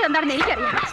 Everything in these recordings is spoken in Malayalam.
ചെയ്യേണ്ടത് എന്താണെന്ന് എനിക്കറിയാം.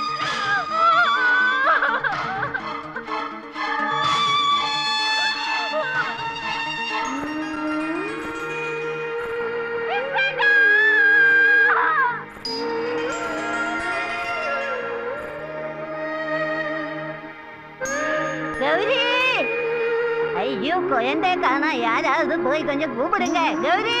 குழந்தை காணா யாராவது போய் கொஞ்சம் கூப்பிடுங்க கௌரி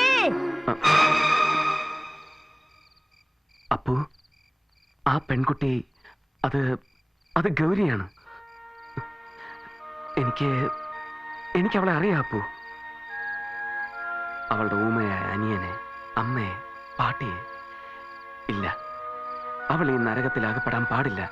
അപ്പു ആ പെൺകുട്ടി അത് അത് ഗൗരിയാണ് എനിക്ക് എനിക്ക് അവളെ അറിയാം അപ്പു അവളുടെ ഊമയായ അനിയനെ അമ്മയെ പാട്ടിയെ ഇല്ല അവൾ ഈ നരകത്തിൽ അകപ്പെടാൻ പാടില്ല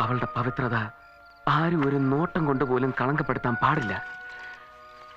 അവളുടെ പവിത്രത ആരും ഒരു നോട്ടം കൊണ്ടുപോലും കളങ്കപ്പെടുത്താൻ പാടില്ല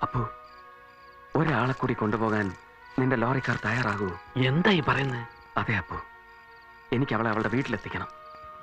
അപ്പു ഒരാളെ കൂടി കൊണ്ടുപോകാൻ നിന്റെ ലോറിക്കാർ തയ്യാറാകൂ. എന്താ ഈ പറയുന്നത് അതെ അപ്പോ എനിക്ക് അവളെ അവളുടെ വീട്ടിലെത്തിക്കണം.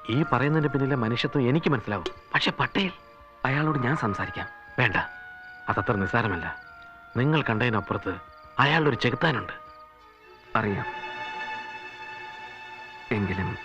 ഈ പറയുന്നതിന്റെ പിന്നിലെ മനുഷ്യത്വം എനിക്ക് മനസ്സിലാവും. പക്ഷെ പട്ടേൽ അയാളോട് ഞാൻ സംസാരിക്കാം. വേണ്ട. അതത്ര നിസ്സാരമല്ല. നിങ്ങൾ കണ്ടതിനപ്പുറത്ത് അയാളുടെ ഒരു ചെകുത്താനുണ്ട്. അറിയാം. എങ്കിലും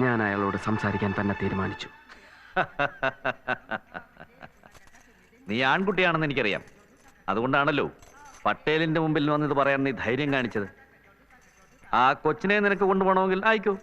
ഞാൻ അയാളോട് സംസാരിക്കാൻ തന്നെ തീരുമാനിച്ചു. നീ ആൺകുട്ടിയാണെന്ന് എനിക്കറിയാം. അതുകൊണ്ടാണല്ലോ പട്ടേലിന്റെ മുമ്പിൽ വന്ന് ഇത് പറയാൻ നീ ധൈര്യം കാണിച്ചത്. ആ കൊച്ചിനെ നിനക്ക് കൊണ്ടുപോകണമെങ്കിൽ ആയിക്കോ.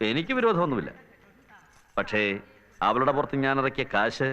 എനിക്ക് വിരോധമൊന്നുമില്ല. പക്ഷേ അവളുടെ പുറത്ത് ഞാൻ ഇറക്കിയ കാശ്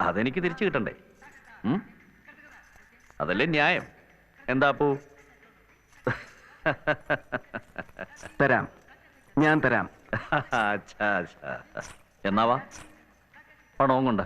അതെനിക്ക് തിരിച്ചു കിട്ടണ്ടേ? അതല്ലേ ന്യായം? എന്താ പൂ തരാം. ഞാൻ തരാം. എന്നാവാ പണവും കൊണ്ട്.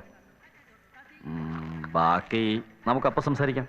ബാക്കി നമുക്കപ്പം സംസാരിക്കാം.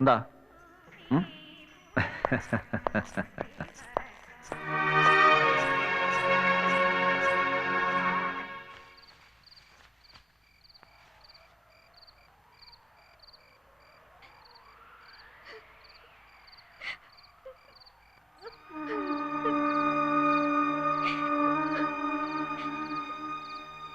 എന്താ?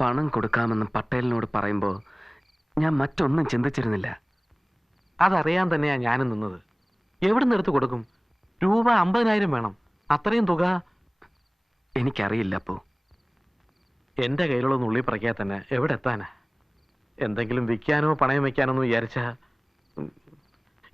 പണം കൊടുക്കാമെന്ന് പട്ടേലിനോട് പറയുമ്പോൾ ഞാൻ മറ്റൊന്നും ചിന്തിച്ചിരുന്നില്ല. അതറിയാൻ തന്നെയാ ഞാനും നിന്നത്. എവിടെ എടുത്ത് കൊടുക്കും? രൂപ അമ്പതിനായിരം വേണം. അത്രയും തുക? എനിക്കറിയില്ല അപ്പോ. എന്റെ കയ്യിലുള്ള നുള്ളി പറയ്ക്കാ തന്നെ എവിടെ എത്താനാ? എന്തെങ്കിലും വിൽക്കാനോ പണയം വെക്കാനോ എന്ന് വിചാരിച്ച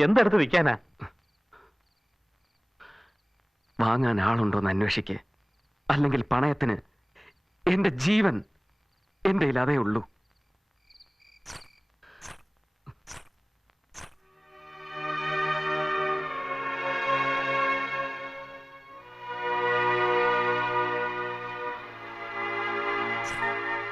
എന്തെടുത്ത് വിൽക്കാനാ? വാങ്ങാൻ ആളുണ്ടോന്ന് അന്വേഷിക്കേ. അല്ലെങ്കിൽ പണയത്തിന് എന്റെ ജീവൻ എന്റെ ഇല്ലാതെ ഉള്ളൂ.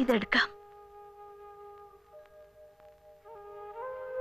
ഇതെടുക്കാം.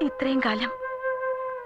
ഇത്രയും കാലം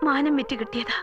മാനം വിറ്റ് കിട്ടിയതാ.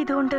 ഇതുകൊണ്ട്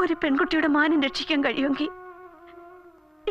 ഒരു പെൺകുട്ടിയുടെ മാനം രക്ഷിക്കാൻ കഴിയുമെങ്കിൽ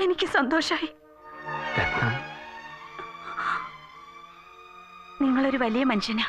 എനിക്ക് സന്തോഷായി. നിങ്ങളൊരു വലിയ മനുഷ്യനാ.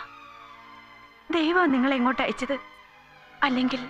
ദൈവം നിങ്ങളെ ഇങ്ങോട്ട് അയച്ചത് അല്ലെങ്കിൽ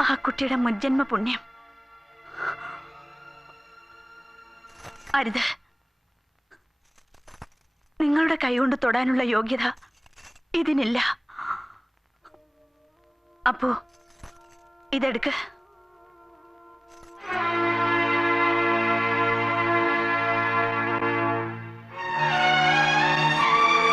ആ കുട്ടിയുടെ മുജ്ജന്മ പുണ്യം. അരുത്. നിങ്ങളുടെ കൈകൊണ്ട് തൊടാനുള്ള യോഗ്യത ഇതിനില്ല. അപ്പോ ഇതെടുക്ക്.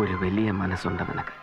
ഒരു വലിയ മനസ്സുണ്ട് നിനക്ക്.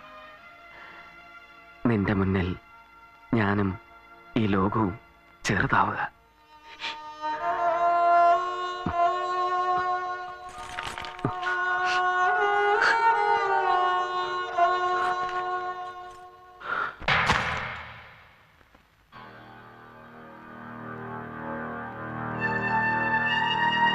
നിന്റെ മുന്നിൽ ഞാനും ഈ ലോകവും ചെറുതാവുക.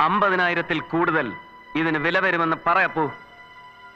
അമ്പതിനായിരത്തിൽ കൂടുതൽ ഇതിന് വില വരുമെന്ന് പറയപ്പോ.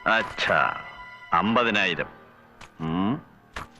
അച്ഛാ അമ്പതിനായിരം.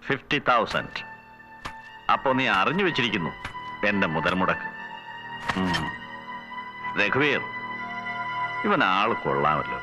Fifty thousand. അപ്പോ നീ അറിഞ്ഞു വെച്ചിരിക്കുന്നു എന്റെ മുതൽ മുടക്ക്. രഘുവീർ ഇവൻ ആൾ കൊള്ളാമല്ലോ.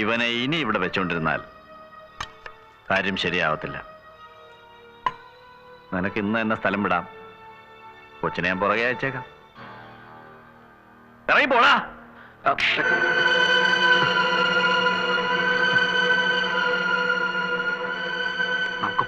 ഇവനെ ഇനി ഇവിടെ വെച്ചോണ്ടിരുന്നാൽ കാര്യം ശരിയാവത്തില്ല. നിനക്ക് ഇന്ന് തന്നെ സ്ഥലം വിടാം. കൊച്ചിനെ ഞാൻ പുറകെ അയച്ചേക്കാം. ഇറങ്ങി പോടാ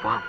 പോവാം.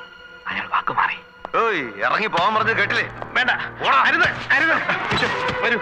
അയാൾ വാക്ക് മാറി. ഏയ് ഇറങ്ങി പോകാൻ പറഞ്ഞത് കേട്ടില്ലേ? വേണ്ട. പോടാ. അരുത് അരുത്. വരൂ.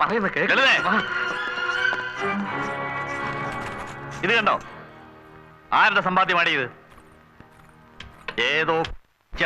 പറയുന്ന ലളിതേ. ഇത് കണ്ടോ? ആരുടെ സമ്പാദ്യമാണ് ഇത്? ഏതോ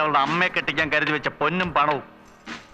അവളുടെ അമ്മയെ കെട്ടിക്കാൻ കരുതി വെച്ച പൊന്നും പണവും.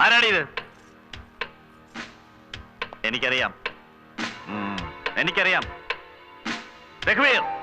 ആരാണ് ഇത്? എനിക്കറിയാം. എനിക്കറിയാം. രഘുവീർ.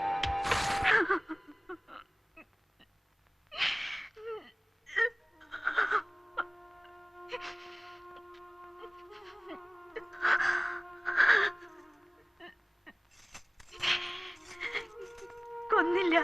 കൊന്നില്ല.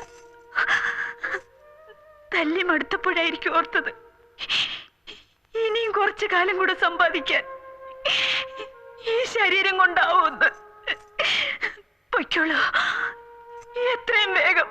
തല്ലി മടുത്തപ്പോഴായിരിക്കും ഓർത്തത്. ഇനിയും കുറച്ചു കാലം കൂടെ സമ്പാദിക്കാൻ ഈ ശരീരം കൊണ്ടാവുമെന്ന്. പൊയ്ക്കോളൂ. എത്രയും വേഗം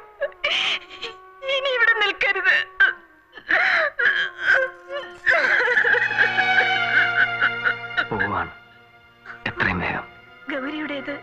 എത്രയും വേഗം ഗൗരിയുടേത്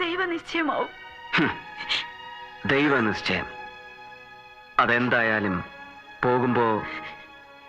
ദൈവനിശ്ചയമാവും. ദൈവനിശ്ചയം. അതെന്തായാലും പോകുമ്പോ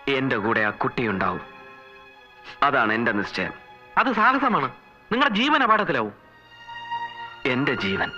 എന്റെ കൂടെ ആ കുട്ടിയുണ്ടാവും. അതാണ് എന്റെ നിശ്ചയം. അത് സാഹസമാണ്. നിങ്ങളുടെ ജീവൻ അപകടത്തിലാവും. എന്റെ ജീവൻ.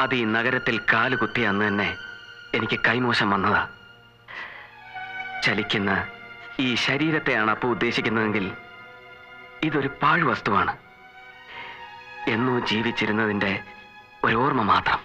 അത് ഈ നഗരത്തിൽ കാലുകുത്തിയ അന്ന് തന്നെ എനിക്ക് കൈമോശം വന്നതാ. ചലിക്കുന്ന ഈ ശരീരത്തെയാണ് അപ്പോൾ ഉദ്ദേശിക്കുന്നതെങ്കിൽ ഇതൊരു പാഴ് വസ്തുവാണ് എന്നോ ജീവിച്ചിരുന്നതിന്റെ ഒരു ഓർമ്മ മാത്രം.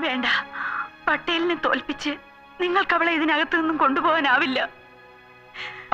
വേണ്ട. പട്ടേലിനെ തോൽപ്പിച്ച് നിങ്ങൾക്ക് അവളെ ഇതിനകത്തു നിന്നും കൊണ്ടുപോകാനാവില്ല.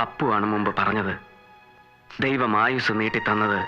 അപ്പുവാണ് മുമ്പ് പറഞ്ഞത്. ദൈവം ആയുസ് നീട്ടിത്തന്നത്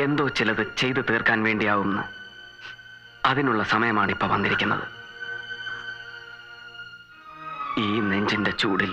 എന്തോ ചിലത് ചെയ്തു തീർക്കാൻ വേണ്ടിയാവുമെന്ന് അതിനുള്ള സമയമാണ് ഇപ്പൊ വന്നിരിക്കുന്നത്. ഈ നെഞ്ചിന്റെ ചൂടിൽ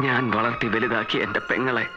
ഞാൻ വളർത്തി വലുതാക്കി എന്റെ പെങ്ങളെ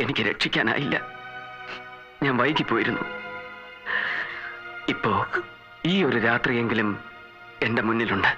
എനിക്ക് രക്ഷിക്കാനായില്ല. ഞാൻ വൈകിപ്പോയിരുന്നു ഇപ്പോ ഈ ഒരു രാത്രിയെങ്കിലും എന്റെ മുന്നിലുണ്ട്.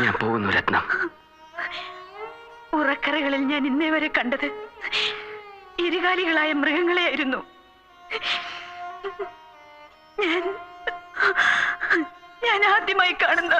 ഞാൻ പോകുന്നു രത്നം. ഉറക്കറകളിൽ ഞാൻ ഇന്നേ വരെ കണ്ടത് ഇരുകാലികളായ മൃഗങ്ങളെയായിരുന്നു. ഞാൻ ഞാൻ ആദ്യമായി കാണുന്ന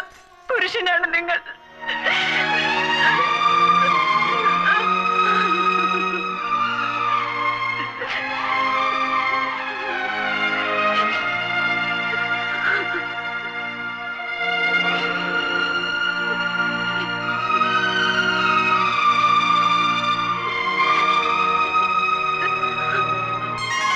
പുരുഷനാണ് നിങ്ങൾ.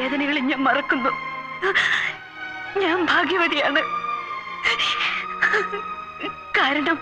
വേദനകളും ഞാൻ മറക്കുന്നു. ഞാൻ ഭാഗ്യവതിയാണ്. കാരണം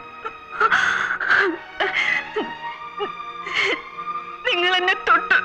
നിങ്ങൾ എന്നെ തൊട്ടു.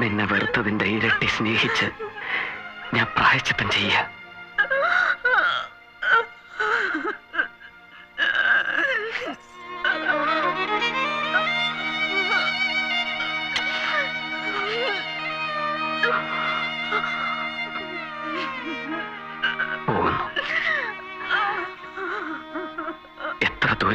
നിന്നെ വെറുത്തതിന്റെ ഇരട്ടി സ്നേഹിച്ച് ഞാൻ പ്രായച്ചിത്തം ചെയ്യ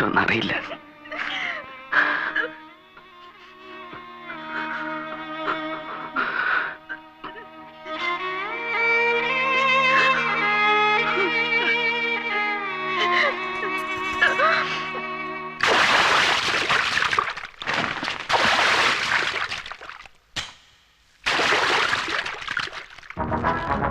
ദൂരം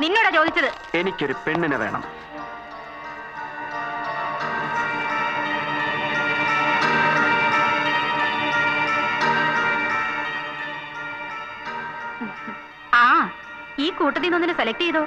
നിന്നോടാ ചോദിച്ചത്. എനിക്കൊരു പെണ്ണിനെ വേണം. ആ ഈ കൂട്ടത്തിൽ നിന്നൊന്നിനെ സെലക്ട് ചെയ്തോ?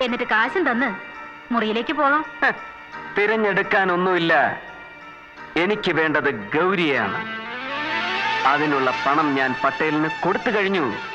എന്നിട്ട് കാശും തന്ന് മുറിയിലേക്ക് പോകാം. തിരഞ്ഞെടുക്കാൻ തിരഞ്ഞെടുക്കാനൊന്നുമില്ല. എനിക്ക് വേണ്ടത് ഗൗരിയാണ്. അതിനുള്ള പണം ഞാൻ പട്ടേലിന് കൊടുത്തു കഴിഞ്ഞു.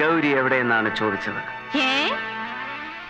ഗൗരി എവിടെയെന്നാണ് ചോദിച്ചത്? ഏ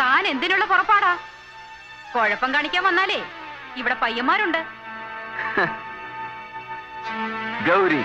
താൻ എന്തിനുള്ള പുറപ്പാടാ? കുഴപ്പം കാണിക്കാൻ വന്നാലേ ഇവിടെ പയ്യന്മാരുണ്ട്. ഗൗരി.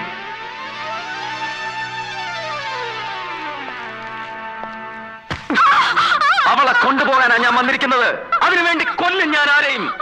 അവളെ കൊണ്ടുപോകാനാ ഞാൻ വന്നിരിക്കുന്നത്. അതിനുവേണ്ടി കൊല്ലും ഞാൻ ആരെയും.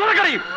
തുറക്കറിയും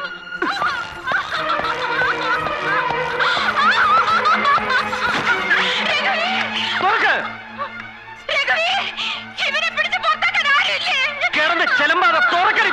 ചെലമ്പാതെ തുറക്കടി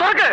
തുറക്ക്.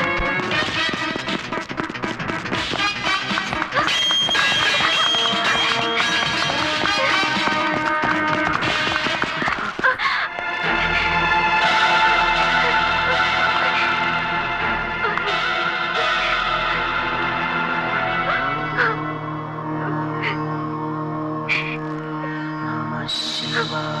Bye.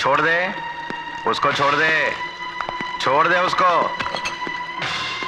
छोड़ दे उसको छोड़ दे छोड़ दे उसको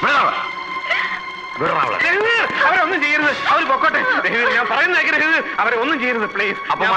വിടടാ അവളെ. വിടടാ അവളെ. അവരൊന്നും ചെയ്യരുത് അവർ പൊക്കോട്ടെ രഹീദ്, ഞാൻ പറയുന്ന രഹീദ് അവരെ ഒന്നും ചെയ്യരുത് പ്ലീസ് അപ്പൊ ഞാൻ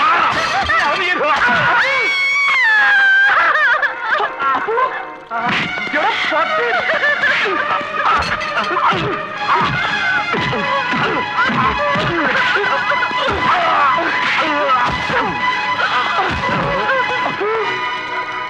മാറാം.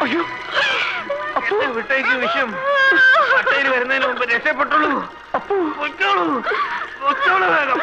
അയ്യോ. എന്നെ വിട്ടേക്ക് വിഷം പട്ടയിൽ വരുന്നതിന് മുമ്പ് രക്ഷപ്പെട്ടുള്ളൂ പൊയ്ക്കോളൂ. പൊയ്ക്കോളൂ വേഗം.